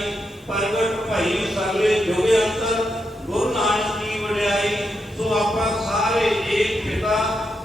ਪ੍ਰਗਟ ਭਈ ਸਗਲੇ ਜੋਗੇ ਅੰਤਰ ਗੁਰੂ ਨਾਨਕ ਦੀ ਵਡਿਆਈ ਸੋ ਆਪਾਂ ਸਾਰੇ ਏਕ ਪਿਤਾ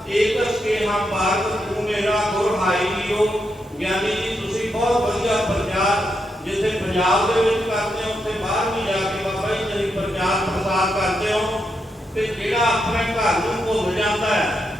ਏਕਸ ਕੇ ਹਮ ਭਾਰਤ ਤੂੰ ਮੇਰਾ ਜੀਓ ਗਿਆਨੀ ਜੀ ਤੁਸੀਂ ਬਹੁਤ ਵਧੀਆ ਪ੍ਰਚਾਰ ਜਿੱਥੇ ਪੰਜਾਬ ਦੇ ਵਿੱਚ ਕਰਦੇ ਹੋ ਤੇ ਬਾਹਰ ਵੀ ਜਾ ਕੇ ਬਾਬਾ ਜੀ ਤੁਸੀਂ ਪ੍ਰਚਾਰ ਪ੍ਰਸਾਰ ਕਰਦੇ ਹੋ ਤੇ ਜਿਹੜਾ ਆਪਣੇ ਘਰ ਨੂੰ ਭੁੱਲ ਜਾਂਦਾ ਹੈ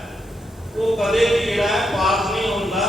ਉਹ ਕਦੇ ਵੀ ਜਿਹੜਾ ਹੈ ਪਾਸ ਨਹੀਂ ਹੁੰਦਾ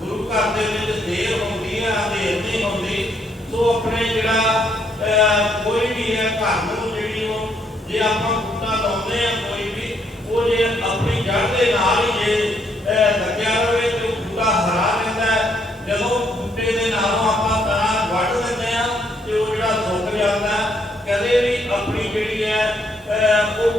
ਗੁਰੂ ਘਰ ਦੇ ਵਿੱਚ ਦੇਰ ਹੁੰਦੀ ਹੈ ਦੇਰ ਨਹੀਂ ਹੁੰਦੀ ਸੋ ਆਪਣੇ ਜਿਹੜਾ ਅਹ, ਕੋਈ ਵੀ ਹੈ ਘਰ ਨੂੰ ਜਿਹੜੀ ਉਹ ਜੇ ਆਪਾਂ ਬੂਟਾ ਲਾਉਂਦੇ ਆ ਕੋਈ ਵੀ ਉਹ ਜੇ ਆਪਣੀ ਜੜ ਦੇ ਨਾਲ ਹੀ ਜੇ ਅਹ, ਲੱਗਿਆ ਰਵੇ ਤੇ ਉਹ ਬੂਟਾ ਹਰਾ ਰਹਿੰਦਾ ਹੈ ਜਦੋਂ ਬੂਟੇ ਦੇ ਨਾਲੋਂ ਆਪਾਂ ਤਣਾ ਵੱਢ ਦਿੰਦੇ ਆ ਤੇ ਉਹ ਜਿਹੜਾ ਸੁੱਕ ਜਾਂਦਾ ਹੈ, ਕਦੇ ਵੀ ਆਪਣੀ ਜਿਹੜੀ ਹੈ ਅਹ, ਉਹ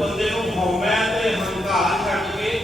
ਬੰਦੇ ਨੂੰ ਹਉਮੈ ਤੇ ਹੰਕਾਰ ਛੱਡ ਕੇ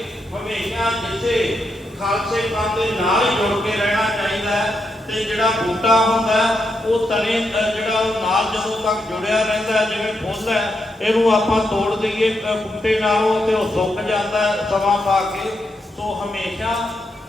ਹਮੇਸ਼ਾ ਖਾਲਸੇ ਪੰਥ ਦੇ ਨਾਲ ਹੀ ਜੁੜ ਕੇ ਰਹਿਣਾ ਚਾਹੀਦਾ ਹੈ ਤੇ ਜਿਹੜਾ ਬੂਟਾ ਹੁੰਦਾ ਉਹ ਤਣੇ ਜਿਹੜਾ ਉਹ ਨਾਲ ਜਦੋਂ ਤੱਕ ਜੁੜਿਆ ਰਹਿੰਦਾ ਜਿਵੇਂ ਫੁੱਲ ਹੈ, ਇਹਨੂੰ ਆਪਾਂ ਤੋੜ ਦਈਏ ਬੂਟੇ ਨਾਲੋਂ ਤੇ ਉਹ ਸੁੱਕ ਜਾਂਦਾ ਸਮਾਂ ਪਾ ਕੇ। ਸੋ ਹਮੇਸ਼ਾ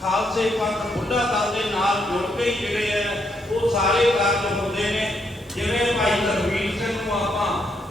ਖਾਲਸੇ ਪੰਥ ਬੁੱਢਾ ਦਲ ਦੇ ਨਾਲ ਜੁੜ ਕੇ ਜਿਹੜੇ ਹੈ, ਉਹ ਸਾਰੇ ਕਾਰਜ ਹੁੰਦੇ ਨੇ। ਜਿਵੇਂ ਭਾਈ ਲਖਵੀਰ ਸਿੰਘ ਨੂੰ ਆਪਾਂ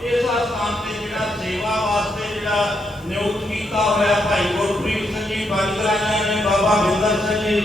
ਇਸ ਸਥਾਨ ਤੇ ਜਿਹੜਾ ਸੇਵਾ ਵਾਸਤੇ ਜਿਹੜਾ ਨਿਯੁਕਤ ਕੀਤਾ ਹੋਇਆ ਭਾਈ ਗੁਰਪ੍ਰੀਤ ਸਿੰਘ ਜੀ ਬਾਜਰਾਇਆ ਨੇ ਬਾਬਾ ਬਿੰਦਰ ਸਿੰਘ ਜੀ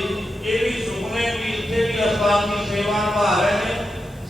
ਇਹ ਵੀ ਸੁਖਨੇ ਵੀ ਇੱਥੇ ਵੀ ਅਸਥਾਨ ਦੀ ਸੇਵਾ ਨਿਭਾ ਰਹੇ ਨੇ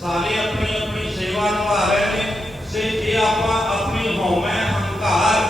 ਸਾਰੇ ਆਪਣੀ ਆਪਣੀ ਸੇਵਾ ਨਿਭਾ ਰਹੇ ਨੇ ਸੇ ਜੇ ਆਪਾਂ ਆਪਣੀ ਹਉਮੈ ਹੰਕਾਰ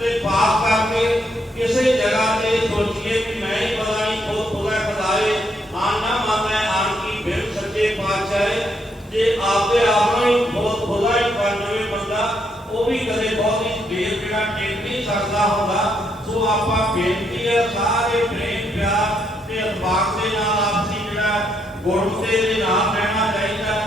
ਤੇ ਪਾਪ ਕਰਕੇ ਕਿਸੇ ਜਗ੍ਹਾ ਤੇ ਸੋਚੀਏ ਕਿ ਮੈਂ ਹੀ ਪਤਾ ਨਹੀਂ ਖੁਦ ਖੁਦਾ ਖੁਦਾਏ ਆਨ ਨਾ ਮੰਨੈ ਆਨ ਕੀ ਬਿਨ ਸੱਚੇ ਪਾਤਸ਼ਾਹ ਜੇ ਆਪਦੇ ਆਪ ਨੂੰ ਹੀ ਖੁਦ ਖੁਦਾ ਹੀ ਬਣ ਜਾਵੇ ਬੰਦਾ ਉਹ ਵੀ ਕਦੇ ਬਹੁਤ ਹੀ ਦੇਰ ਜਿਹੜਾ ਟਿਕ ਨਹੀਂ ਸਕਦਾ ਹੁੰਦਾ ਸੋ ਆਪਾਂ ਬੇਨਤੀ ਹੈ ਸਾਰੇ ਪ੍ਰੇਮ ਪਿਆਰ ਤੇ ਇਤਬਾਕ ਦੇ ਨਾਲ ਆਪਸੀ ਜਿਹੜਾ ਗੁਰਮਤੇ ਦੇ ਨਾਲ ਰਹਿਣਾ ਚਾਹੀਦਾ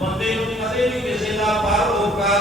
ਬੰਦੇ ਨੂੰ ਕਦੇ ਵੀ ਕਿਸੇ ਦਾ ਪਰ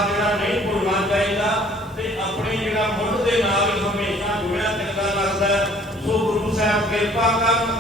ਜਿਹੜਾ ਨਹੀਂ ਭੁੱਲਣਾ ਚਾਹੀਦਾ ਤੇ ਆਪਣੇ ਜਿਹੜਾ ਮੁੱਢ ਦੇ ਨਾਲ ਹਮੇਸ਼ਾ ਜੁੜਿਆ ਚੰਗਾ ਲੱਗਦਾ ਸੋ ਗੁਰੂ ਸਾਹਿਬ ਕਿਰਪਾ ਕਰਨ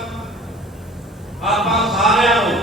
ਆਪਾਂ ਸਾਰਿਆਂ ਨੂੰ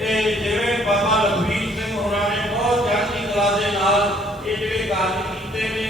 ਇਹ ਜਿਵੇਂ ਬਾਬਾ ਲਖਵੀਰ ਸਿੰਘ ਹੋਰਾਂ ਨੇ ਬਹੁਤ ਚੜ੍ਹਦੀ ਕਲਾ ਦੇ ਨਾਲ ਇਹ ਜਿਹੜੇ ਕਾਰਜ ਕੀਤੇ ਨੇ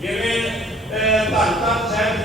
ਜਿਵੇਂ ਅਹ, ਸਾਹਿਬ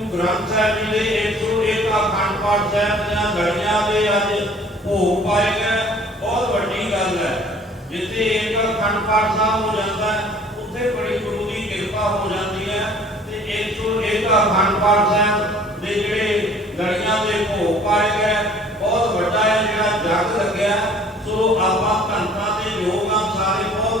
ਗ੍ਰੰਥ ਸਾਹਿਬ ਜੀ ਦੇ 101 ਅਖੰਡ ਪਾਠ ਸਾਹਿਬ ਦੀਆਂ ਗੜੀਆਂ ਦੇ ਅੱਜ ਭੋਗ ਪਾਏ ਗਏ। ਬਹੁਤ ਵੱਡੀ ਗੱਲ ਹੈ। ਜਿੱਥੇ ਇੱਕ ਅਖੰਡ ਪਾਠ ਸਾਹਿਬ ਹੋ ਜਾਂਦਾ ਹੈ, ਉੱਥੇ ਬੜੀ ਗੁਰੂ ਦੀ ਕਿਰਪਾ ਹੋ ਜਾਂਦੀ ਹੈ। ਤੇ 101 ਅਖੰਡ ਪਾਠ ਸਾਹਿਬ ਦੇ ਜਿਹੜੇ ਗੜੀਆਂ ਦੇ ਭੋਗ ਪਾਏ ਗਏ, ਬਹੁਤ ਵੱਡਾ ਹੈ ਜਿਹੜਾ ਜਗ ਲੱਗਿਆ। ਸੋ ਆਪਾਂ ਧੰਤਾਂ ਦੇ ਯੋਗ ਆ ਸਾਰੇ ਬਹੁਤ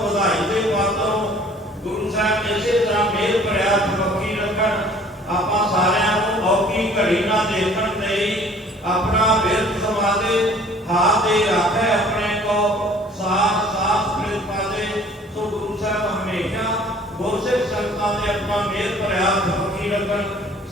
ਵਧਾਈ ਦੇ ਪਾਤਰ ਹੋ। ਗੁਰੂ ਸਾਹਿਬ ਇਸੇ ਤਰ੍ਹਾਂ ਮੇਲ ਭਰਿਆ ਤਬੱਕੀ ਰੱਖਣ। ਆਪਾਂ ਸਾਰਿਆਂ ਨੂੰ ਔਕੀ ਘੜੀ ਨਾ ਦੇਖਣ ਤੇ ਆਪਣਾ ਬਿਰਤ ਸਮਾਦੇ ਹਾਥ ਦੇ ਰੱਖੇ ਆਪਣੇ ਕੋ ਸਾਥ ਸਾਥ ਪ੍ਰਿਤ ਪਾਦੇ ਸੋ ਗੁਰੂ ਸਾਹਿਬ ਹਮੇਸ਼ਾ ਗੁਰਸਿੱਖ ਸੰਗਤਾਂ ਦੇ ਆਪਣਾ ਮੇਲ ਭਰਿਆ ਤਬੱਕੀ ਰੱਖਣ।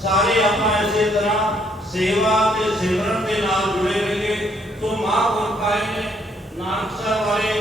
ਸਾਰੇ ਆਪਾਂ ਇਸੇ ਤਰ੍ਹਾਂ ਸੇਵਾ ਤੇ ਸਿਮਰਨ ਦੇ ਨਾਲ ਜੁੜੇ ਰਹੀਏ। ਸੋ ਮਹਾਂਪੁਰਖ ਨੇ ਨਾਨਕ ਸਾਹਿਬ ਵਾਲੇ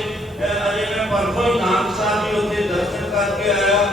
ਅਜੇ ਮੈਂ ਪਰਸੋਂ ਨਾਨਕ ਸਾਹਿਬ ਜੀ ਉੱਥੇ ਦਰਸ਼ਨ ਕਰਕੇ ਆਇਆ।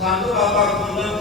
ਸੰਤ ਬਾਬਾ ਕੁੰਦਨ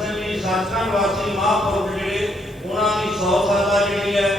ਸਿੰਘ ਵਾਸੀ ਮਹਾਂਪੁਰਖ ਜਿਹੜੇ, ਉਹਨਾਂ ਦੀ 100 ਸਾਲਾ ਜਿਹੜੀ ਹੈ,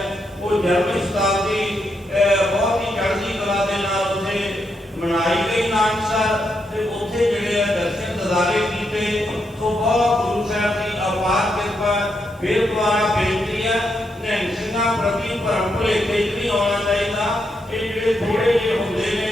ਉਹ ਜਨਮ ਸ਼ਤਾਬਦੀ ਬਹੁਤ ਹੀ ਚੜ੍ਹਦੀ ਕਲਾ ਦੇ ਨਾਲ ਉੱਥੇ ਮਨਾਈ ਗਈ ਨਾਨਕਸਰ ਤੇ ਉੱਥੇ ਜਿਹੜੇ ਆ ਦਰਸ਼ਨ ਦਜ਼ਾਰੇ ਕੀਤੇ। ਸੋ ਬਹੁਤ ਗੁਰੂ ਸਾਹਿਬ ਦੀ ਅਪਾਰ ਕਿਰਪਾ, ਫਿਰ ਦੁਆਰਾ ਬੇਨਤੀ ਹੈ ਨਿਹੰਗ ਸਿੰਘਾਂ ਪ੍ਰਤੀ ਭਰਮ ਭੁਲੇਖੇ ਨਹੀਂ ਆਉਣਾ ਚਾਹੀਦਾ। ਇਹ ਜਿਹੜੇ ਥੋੜੇ ਜਿਹੇ ਹੁੰਦੇ ਨੇ,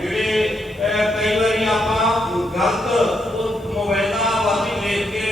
ਜਿਹੜੇ ਕਈ ਵਾਰੀ ਆਪਾਂ ਗਲਤ ਉਹ ਮੋਬਾਈਲਾਂ ਵਾਲੀ ਵੇਖ ਕੇ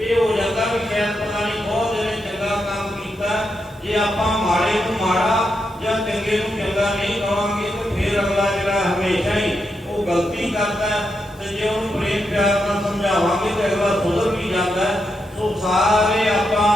ਇਹ ਹੋ ਜਾਂਦਾ ਵੀ ਸ਼ਾਇਦ ਪਤਾ ਨਹੀਂ ਬਹੁਤ ਇਹਨੇ ਚੰਗਾ ਕੰਮ ਕੀਤਾ ਜੇ ਆਪਾਂ ਮਾੜੇ ਨੂੰ ਮਾੜਾ ਜਾਂ ਚੰਗੇ ਨੂੰ ਚੰਗਾ ਨਹੀਂ ਕਹਾਂਗੇ ਤਾਂ ਫਿਰ ਅਗਲਾ ਜਿਹੜਾ ਹਮੇਸ਼ਾ ਹੀ ਉਹ ਗਲਤੀ ਕਰਦਾ ਹੈ ਤੇ ਜੇ ਉਹਨੂੰ ਪ੍ਰੇਮ ਪਿਆਰ ਨਾਲ ਸਮਝਾਵਾਂਗੇ ਤੇ ਅਗਲਾ ਸੁਧਰ ਵੀ ਜਾਂਦਾ ਹੈ। ਸੋ ਸਾਰੇ ਆਪਾਂ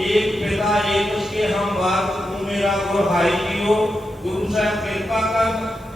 ਏਕ ਪਿਤਾ, ਏਕ ਉਸਕੇ ਹਮ ਬਾਤ ਤੂੰ ਮੇਰਾ ਗੁਰ ਹਾਈ ਜੀਓ ਗੁਰੂ ਸਾਹਿਬ ਕਿਰਪਾ ਕਰ।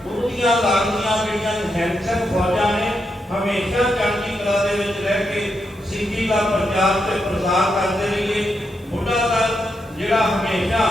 ਗੁਰੂ ਦੀਆਂ ਲਾਗੀਆਂ ਜਿਹੜੀਆਂ ਹੈਂਸਨ ਫੌਜਾਂ ਨੇ, ਹਮੇਸ਼ਾ ਚੜ੍ਹਦੀ ਕਲਾ ਦੇ ਵਿੱਚ ਰਹਿ ਕੇ ਸਿੱਖੀ ਦਾ ਪ੍ਰਚਾਰ ਤੇ ਪ੍ਰਸਾਰ ਕਰਦੇ ਰਹੀਏ। ਬੁੱਢਾ ਦਲ ਜਿਹੜਾ ਹਮੇਸ਼ਾ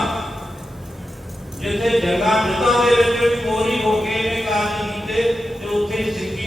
ਜਿੱਥੇ ਜੰਗਾਂ ਯੁੱਧਾਂ ਦੇ ਵਿੱਚ ਵੀ ਮੋਰੀ ਹੋ ਕੇ ਨੇ ਕਾਰਜ ਕੀਤੇ ਤੇ ਉੱਥੇ ਸਿੱਖੀ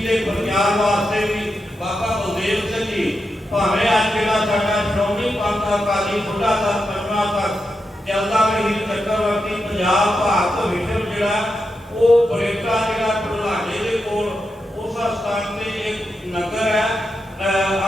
ਦੇ ਪ੍ਰਚਾਰ ਵਾਸਤੇ ਵੀ ਬਾਬਾ ਬਲਦੇਵ ਸਿੰਘ ਜੀ, ਭਾਵੇਂ ਅੱਜ ਜਿਹੜਾ ਸਾਡਾ ਸ਼੍ਰੋਮਣੀ ਪੰਥ ਅਕਾਲੀ ਬੁੱਢਾ ਦਲ ਪੰਜਵਾਂ ਤੱਕ ਚੱਲਦਾ ਰਹੀ ਚੱਕਰਵਰਤੀ ਪੰਜਾਬ ਭਾਰਤ ਵਿਸ਼ਵ ਜਿਹੜਾ ਉਹ ਬਰੇਟਾ ਜਿਹੜਾ ਬੁਢਲਾਡੇ ਦੇ ਕੋਲ, ਉਸ ਸਥਾਨ ਤੇ ਇੱਕ ਨਗਰ ਹੈ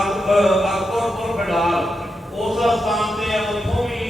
ਅਕਬਰਪੁਰ ਬਡਾਲ ਉਸ ਸਥਾਨ ਤੇ ਉੱਥੋਂ ਵੀ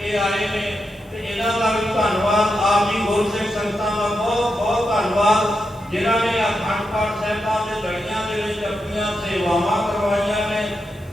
ਇਹ ਆਏ ਨੇ ਤੇ ਇਹਨਾਂ ਦਾ ਵੀ ਧੰਨਵਾਦ, ਆਪ ਜੀ ਗੁਰਸਿੱਖ ਸੰਗਤਾਂ ਦਾ ਬਹੁਤ ਬਹੁਤ ਧੰਨਵਾਦ। ਜਿਨ੍ਹਾਂ ਨੇ ਅਖੰਡ ਪਾਠ ਸਾਹਿਬਾਂ ਦੇ ਲੜੀਆਂ ਦੇ ਵਿੱਚ ਆਪਣੀਆਂ ਸੇਵਾਵਾਂ ਕਰਵਾਈਆਂ ਨੇ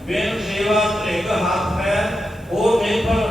ਬਿਨ ਸੇਵਾ ਤ੍ਰਿਗ ਹੱਥ ਹੈ ਉਹ ਨਿਰਭਰ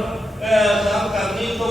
ਅਹ, ਸਭ ਕਰਨੀ ਤੋਂ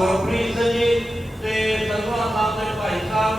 ਗੁਰਪ੍ਰੀਤ ਸਿੰਘ ਜੀ ਤੇ ਸੰਗਵਾਂ ਸਾਹਿਬ ਦੇ ਭਾਈ ਸਾਹਿਬ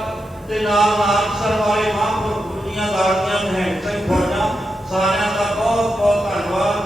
ਤੇ ਨਾਲ ਨਾਨਕਸਰ ਵਾਲੇ ਮਹਾਂਪੁਰਖ ਗੁਰੂ ਦੀਆਂ ਲਾੜੀਆਂ ਸਿੰਘ ਫੌਜਾਂ ਸਾਰਿਆਂ ਦਾ ਬਹੁਤ ਬਹੁਤ ਧੰਨਵਾਦ।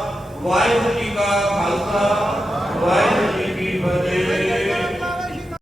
ਵਾਹਿਗੁਰੂ ਜੀ ਕਾ ਖਾਲਸਾ, ਵਾਹਿਗੁਰੂ